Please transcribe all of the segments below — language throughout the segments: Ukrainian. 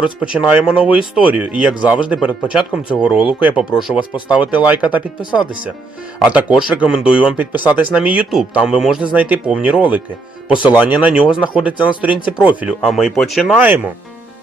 Розпочинаємо нову історію, і як завжди, перед початком цього ролику я попрошу вас поставити лайка та підписатися. А також рекомендую вам підписатись на мій YouTube, там ви можете знайти повні ролики. Посилання на нього знаходиться на сторінці профілю, а ми починаємо.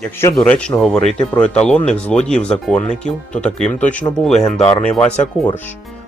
Якщо доречно говорити про еталонних злодіїв-законників, то таким точно був легендарний Вася Корж.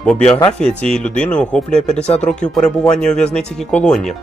Бо біографія цієї людини охоплює 50 років перебування у в'язницях і колоніях,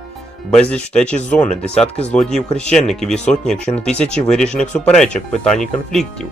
безліч втечі з зони, десятки злодіїв-хрещенників і сотні, якщо не тисячі вирішених суперечок, питань і конфліктів.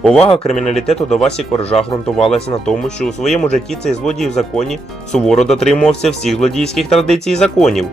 Повага криміналітету до Васі Коржа ґрунтувалася на тому, що у своєму житті цей злодій в законі суворо дотримувався всіх злодійських традицій і законів,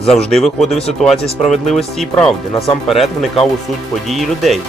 завжди виходив із ситуації справедливості і правди, насамперед вникав у суть подій і людей,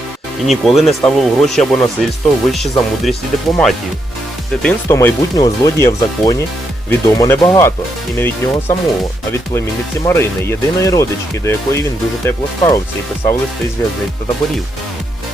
і ніколи не ставив гроші або насильство вище за мудрість і дипломатію. Дитинство майбутнього злодія в законі відомо небагато, і не від нього самого, а від племінниці Марини, єдиної родички, до якої він дуже тепло ставився і писав листи з в'язниць та таборів.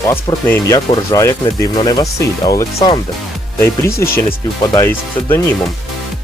Паспортне ім'я Коржа, як не дивно, не Василь, а Олександр, та й прізвище не співпадає із псевдонімом.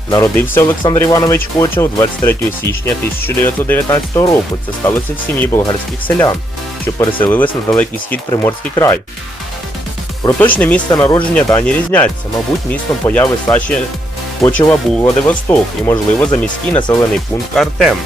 Народився Олександр Іванович Кочев 23 січня 1919 року. Це сталося в сім'ї болгарських селян, що переселились на далекий схід Приморський край. Про точне місце народження дані різняться. Мабуть, містом появи Саші Кочева був Владивосток і, можливо, за міський населений пункт Артем.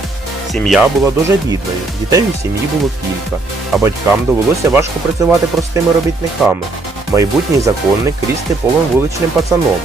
Сім'я була дуже бідною, дітей у сім'ї було кілька, а батькам довелося важко працювати простими робітниками. Майбутній законник крізь типовим вуличним пацаном.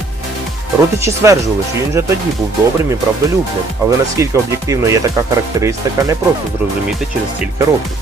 Родичі стверджували, що він же тоді був добрим і правдолюбним, але наскільки об'єктивно є така характеристика, не просто зрозуміти через кілька років.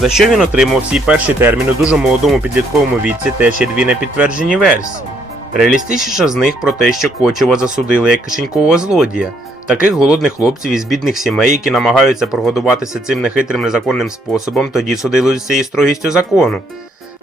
За що він отримав свій перший термін у дуже молодому підлітковому віці, теж є дві непідтверджені версії. Реалістичніша з них про те, що Кочева засудили як кишенькового злодія, таких голодних хлопців із бідних сімей, які намагаються прогодуватися цим нехитрим незаконним способом, тоді судили з цією строгістю закону.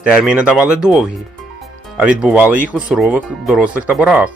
Терміни давали довгі, а відбували їх у сурових дорослих таборах.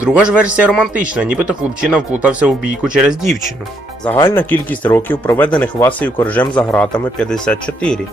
Друга ж версія романтична, нібито хлопчина вплутався в бійку через дівчину. Загальна кількість років, проведених Васею Коржем за гратами 54.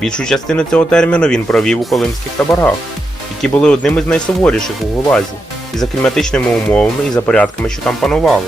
Більшу частину цього терміну він провів у колимських таборах, які були одними з найсуворіших у Гулазі, і за кліматичними умовами, і за порядками, що там панували.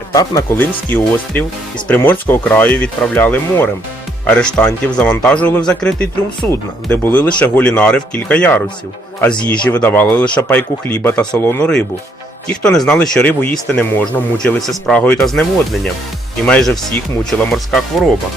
Етап на Колимський острів із Приморського краю відправляли морем. Арештантів завантажували в закритий трюм судна, де були лише голі нари в кілька ярусів, а з їжі видавали лише пайку хліба та солону рибу. Ті, хто не знали, що рибу їсти не можна, мучилися спрагою та зневодненням, і майже всіх мучила морська хвороба.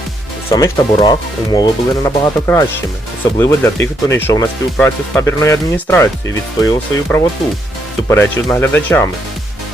Самих таборах умови були не набагато кращими, особливо для тих, хто не йшов на співпрацю з табірною адміністрацією, відстоював свою правоту, суперечив з наглядачами.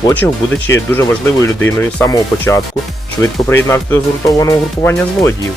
Кочев, будучи дуже важливою людиною з самого початку, швидко приєднався до згуртованого групування злодіїв.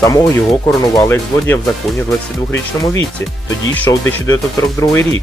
Самого його коронували як злодія в законі в 22-річному віці, тоді йшов 1942 рік.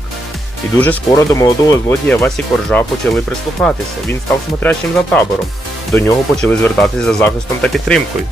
І дуже скоро до молодого злодія Васі Коржа почали прислухатися. Він став смотрящим за табором. До нього почали звертатися за захистом та підтримкою.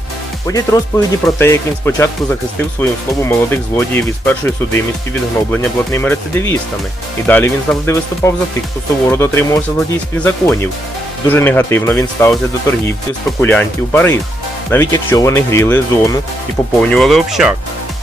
Ходять розповіді про те, як він спочатку захистив своїм словом молодих злодіїв із першої судимості від гноблення блатними рецидивістами, і далі він завжди виступав за тих, хто суворо дотримувався злодійських законів. Дуже негативно він ставився до торгівців, спекулянтів, бариг, навіть якщо вони гріли зону і поповнювали общак.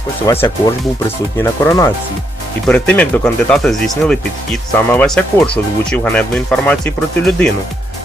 Ось Вася Корж був присутній на коронації. І перед тим як до кандидата здійснили підхід, саме Вася Корж озвучив ганебну інформацію про цю людину.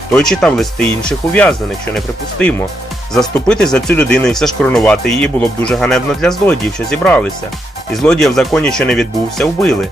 Той читав листи інших ув'язнених, що неприпустимо. Заступити за цю людину і все ж коронувати її було б дуже ганебно для злодіїв, що зібралися. І злодія в законі, що не відбувся, вбили.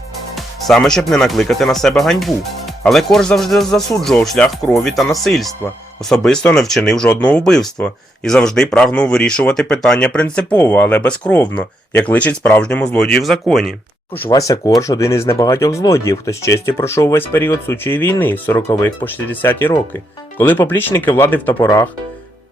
Саме щоб не накликати на себе ганьбу. Але Корж завжди засуджував шлях крові та насильства, особисто не вчинив жодного вбивства і завжди прагнув вирішувати питання принципово, але безкровно, як личить справжньому злодію в законі. Також Вася Корж один із небагатьох злодіїв, хто з честю пройшов весь період сучої війни з 40-х по 60-ті роки, коли поплічники влади в топорах,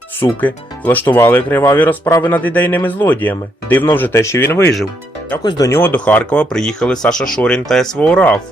суки, влаштували криваві розправи над ідейними злодіями. Дивно вже те, що він вижив. Якось до нього до Харкова приїхали Саша Шорін та СВО РАФ.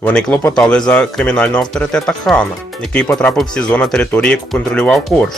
Вони клопотали за кримінального авторитета хана, який потрапив в СІЗО на території, яку контролював Корж.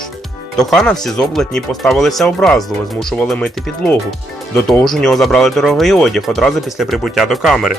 До хана в СІЗО блатні поставилися образливо, змушували мити підлогу. До того ж у нього забрали дорогий одяг одразу після прибуття до камери.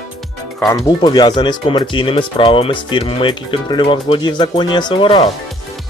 Хан був пов'язаний з комерційними справами з фірмами, які контролював злодій в законі СВРА.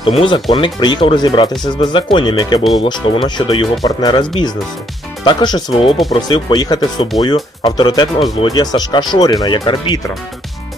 Тому законник приїхав розібратися з беззаконням, яке було влаштовано щодо його партнера з бізнесу. Також СВО попросив поїхати з собою авторитетного злодія Сашка Шоріна як арбітра.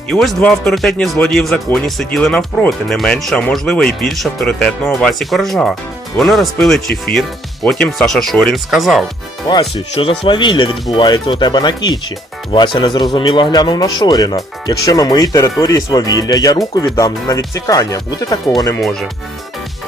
І ось два авторитетні злодії в законі сиділи навпроти, не менше, а можливо і більш авторитетного Васі Коржа. Вони розпили чефір, потім Саша Шорін сказав: Васю, що за свавілля відбувається у тебе на кічі? Вася незрозуміло глянув на Шоріна. Якщо на моїй території свавілля, я руку віддам на відсікання, бути такого не може.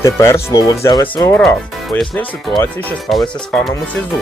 Тепер слово взяв СВО Раф, пояснив ситуацію, що сталося з ханом у СІЗО.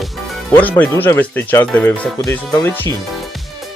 Корж байдуже весь цей час дивився кудись удалечінь.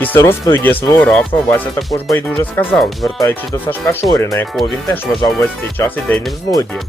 Після розповіді СВО Рафа Вася також байдуже сказав, звертаючись до Сашка Шоріна, якого він теж вважав весь цей час ідейним злодієм.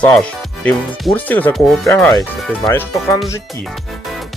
Саш, ти в курсі, за кого впрягаєшся? Ти знаєш, хто хан в житті?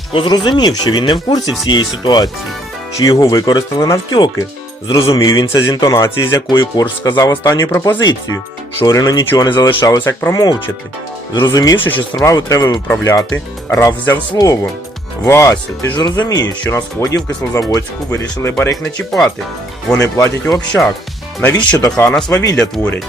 Шко зрозумів, що він не в курсі всієї ситуації, що його використали навтьоки. Зрозумів він це з інтонації, з якою Корж сказав останню пропозицію. Шоріну нічого не залишалося, як промовчати. Зрозумівши, що справу треба виправляти, Раф взяв слово. Васю, ти ж розумієш, що на сході в Кислозаводську вирішили барих не чіпати. Вони платять у общак. Навіщо до хана свавілля творять?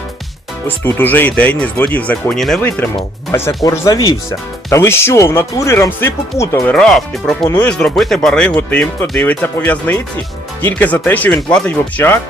Ось тут уже ідейний злодій в законі не витримав. Вася Корж завівся. Та ви що, в натурі рамси попутали? Раф, ти пропонуєш зробити баригу тим, хто дивиться по в'язниці? Тільки за те, що він платить в общак?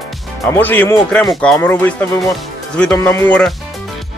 А може йому окрему камеру виставимо з видом на море?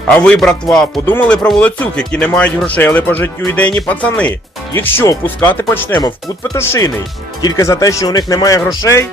А ви, братва, подумали про волоцюг, які не мають грошей, але по життю ідейні пацани? Їх що, пускати почнемо в кут петушиний? Тільки за те, що у них немає грошей?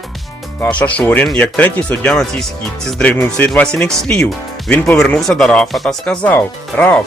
Саша Шорін, як третій суддя на цій східці, здригнувся від Васіних слів. Він повернувся до Рафа та сказав: Раф,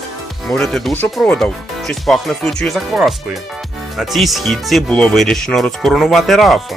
може ти душу продав? Щось пахне случою закваскою. На цій східці було вирішено розкоронувати Рафа.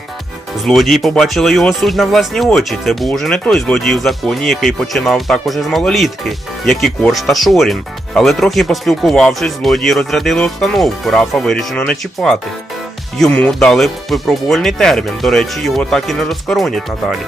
Злодії побачили його суть на власні очі. Це був уже не той злодій у законі, який починав також із малолітки, як і Корж та Шорін. Але трохи поспілкувавшись, злодії розрядили обстановку, Рафа вирішено не чіпати. Йому дали випробувальний термін, до речі, його так і не розкоронять надалі.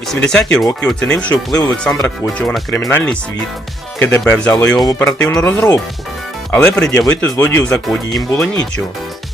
У 80-ті роки, оцінивши вплив Олександра Кочева на кримінальний світ, КДБ взяло його в оперативну розробку. Але пред'явити злодію в законі їм було нічого.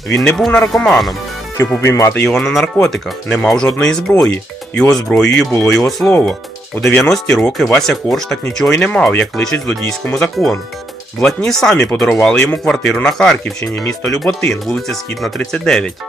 Він не був наркоманом, щоб упіймати його на наркотиках, не мав жодної зброї. Його зброєю було його слово. У 90-ті роки Вася Корж так нічого й не мав, як лишить злодійському закону. Блатні самі подарували йому квартиру на Харківщині, місто Люботин, вулиця Східна, 39.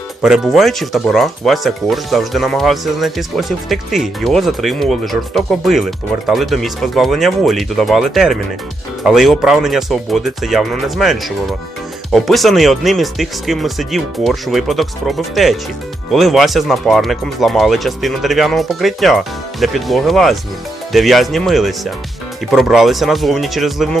Перебуваючи в таборах, Вася Корж завжди намагався знайти спосіб втекти. Його затримували, жорстоко били, повертали до місць позбавлення волі й додавали терміни. Але його прагнення свободи це явно не зменшувало. Описаний одним із тих, з ким сидів Корж, випадок спроби втечі, коли Вася з напарником зламали частину дерев'яного покриття для підлоги лазні, де в'язні милися, і пробралися назовні через зливну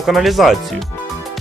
каналізацію.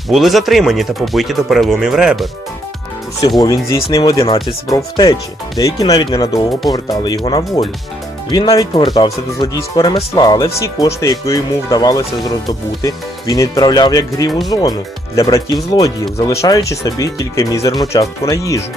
Були затримані та побиті до переломів ребер. Усього він здійснив 11 спроб втечі, деякі навіть ненадовго повертали його на волю. Він навіть повертався до злодійського ремесла, але всі кошти, які йому вдавалося роздобути, він відправляв як грів у зону для братів злодіїв, залишаючи собі тільки мізерну частку на їжу.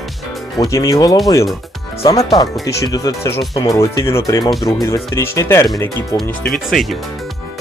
Потім його ловили. Саме так, у 1906 році він отримав другий 20-річний термін, який повністю відсидів.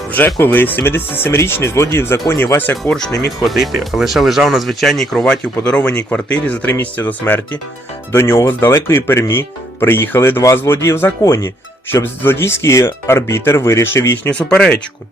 Вже коли 77-річний злодій в законі Вася Корж не міг ходити, а лише лежав на звичайній кроваті у подарованій квартирі за три місяці до смерті, до нього з далекої пермі приїхали два злодії в законі, щоб злодійський арбітер вирішив їхню суперечку.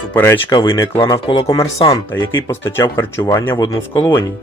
Суперечка виникла навколо комерсанта, який постачав харчування в одну з колоній.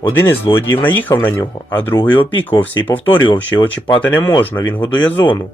Один із злодіїв наїхав на нього, а другий опікувався і повторював, що його чіпати не можна, він годує зону.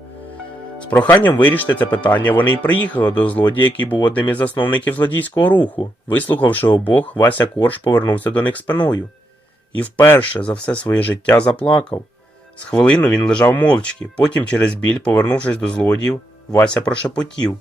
З проханням вирішити це питання вони й приїхали до злодія, який був одним із засновників злодійського руху. Вислухавши обох, Вася Корж повернувся до них спиною. І вперше за все своє життя заплакав. З хвилину він лежав мовчки, потім через біль, повернувшись до злодіїв, Вася прошепотів,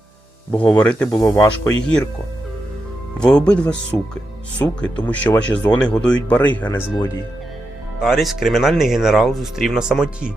бо говорити було важко і гірко. Ви обидва суки, суки, тому що ваші зони годують бариги, а не злодії. Таріс, кримінальний генерал, зустрів на самоті.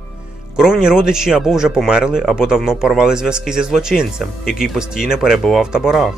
Кровні родичі або вже померли, або давно порвали зв'язки зі злочинцем, який постійно перебував в таборах.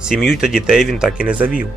Сім'ю та дітей він так і не завів.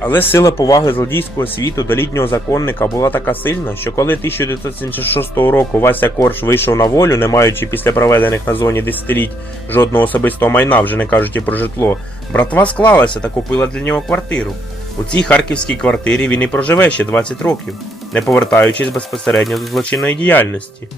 Але сила поваги злодійського світу до літнього законника була така сильна, що коли 1976 року Вася Корж вийшов на волю, не маючи після проведених на зоні десятиліть жодного особистого майна, вже не кажучи про житло, братва склалася та купила для нього квартиру. У цій харківській квартирі він і проживе ще 20 років, не повертаючись безпосередньо до злочинної діяльності.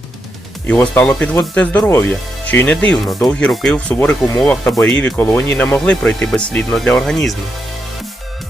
Його стало підводити здоров'я, що й не дивно, довгі роки в суворих умовах таборів і колоній не могли пройти безслідно для організму.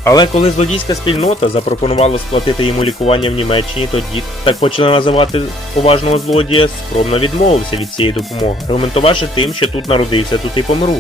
Але коли злодійська спільнота запропонувала сплатити йому лікування в Німеччині, то дід, так почали називати поважного злодія, скромно відмовився від цієї допомоги, аргументувавши тим, що тут народився, тут і помру.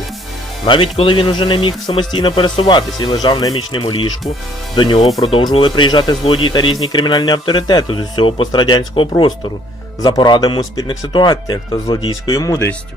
Навіть коли він уже не міг самостійно пересуватися і лежав немічним у ліжку, до нього продовжували приїжджати злодії та різні кримінальні авторитети з усього пострадянського простору за порадами у спільних ситуаціях та злодійською мудрістю.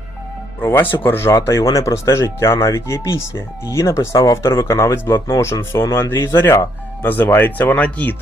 Про Васю Коржа та його непросте життя навіть є пісня. Її написав автор-виконавець блатного шансону Андрій Зоря. Називається вона Дід.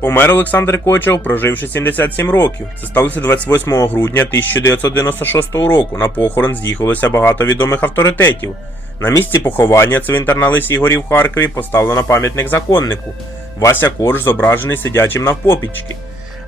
Помер Олександр Кочов, проживши 77 років. Це сталося 28 грудня 1996 року. На похорон з'їхалося багато відомих авторитетів. На місці поховання цвинтар на Лисій горі в Харкові поставлено пам'ятник законнику. Вася Корж зображений сидячим навпопічки.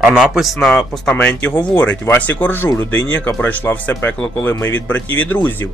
А напис на постаменті говорить Васі Коржу, людині, яка пройшла все пекло, коли ми від братів і друзів.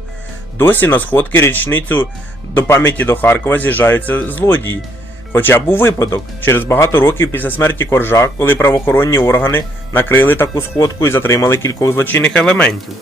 Досі на сходки річницю до пам'яті до Харкова з'їжджаються злодії. Хоча був випадок через багато років після смерті Коржа, коли правоохоронні органи накрили таку сходку і затримали кількох злочинних елементів.